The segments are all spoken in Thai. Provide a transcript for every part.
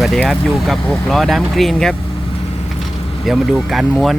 สวัสดีครับอยู่กับหกล้อดัมกรีนครับ เดี๋ยวมาดูการม้วน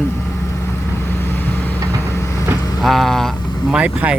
อ่าไม้ไผ่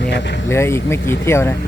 นี่ครับเหลืออีกไม่กี่เที่ยวนะ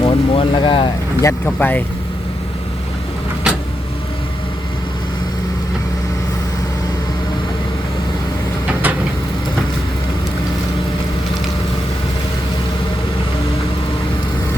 ม้วนม้วนแล้วก็ยัดเข้าไป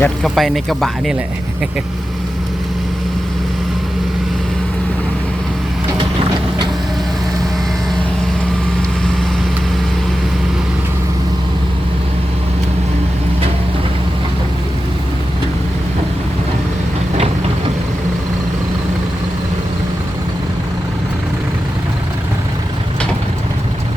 ยัดเข้าไปในกระบะนี่แหละ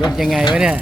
ยกยังไงวะเนี่ย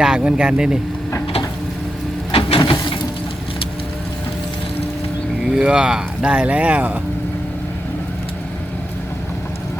ยากเหมือนกันนี่นี่เอื้อได้แล้ว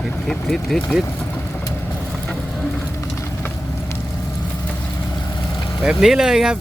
ทึดทึดทึดทึดทึดแบบนี้เลยครับ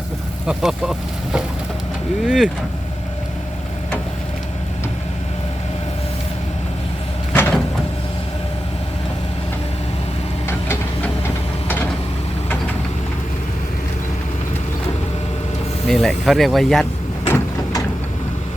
นี่แหละเขาเรียกว่ายัด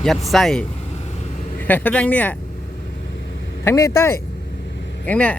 ยัดไส้ ทั้งเนี้ยทั้งนี้เต้ยอย่างเนี้ย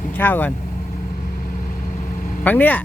กินข้าวก่อนฝั่งเนี้ย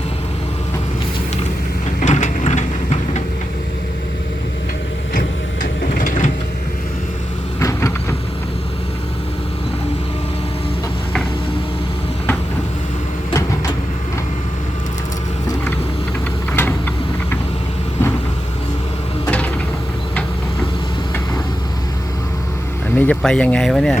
อั นี้จะไปยังไงวะเนี่ย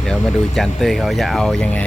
เดี๋ยวมาดูจันเต้ยเขาจะเอายังไง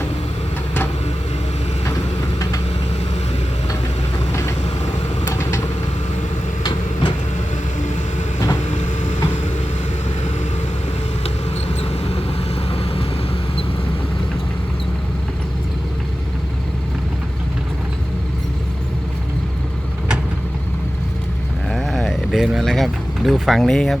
อ่า เดินมาแล้วครับ ดูฝั่งนี้ครับ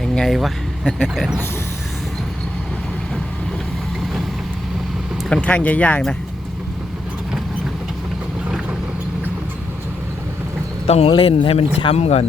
ยังไงวะ ค่อนข้างจะยากนะ ต้องเล่นให้มันช้ำก่อน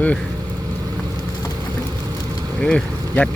เออเออยัด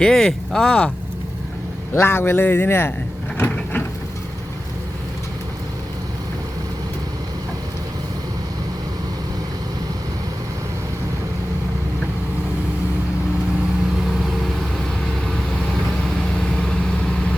เข้าไปนั่นแหละโอเคอ้อลากไปเลยทีเนี่ย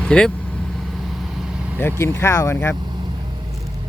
จิริบเดี๋ยวกินข้าวกันครับ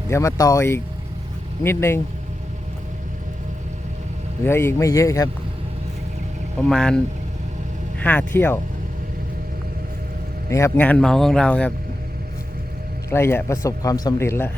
เดี๋ยวมาต่ออีกนิดนึง เหลืออีกไม่เยอะครับ ประมาณห้าเที่ยว นี่ครับงานเหมาของเราครับใกล้จะประสบความสำเร็จแล้ว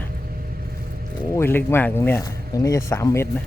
โอ้ยลึกมากตรงเนี้ย ตรงนี้จะสามเมตรนะ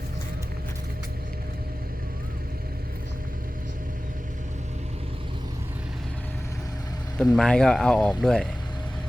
ต้นไม้ก็เอาออกด้วย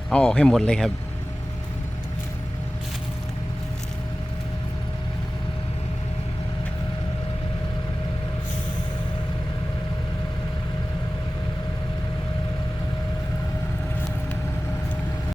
เอาออกให้หมดเลยครับ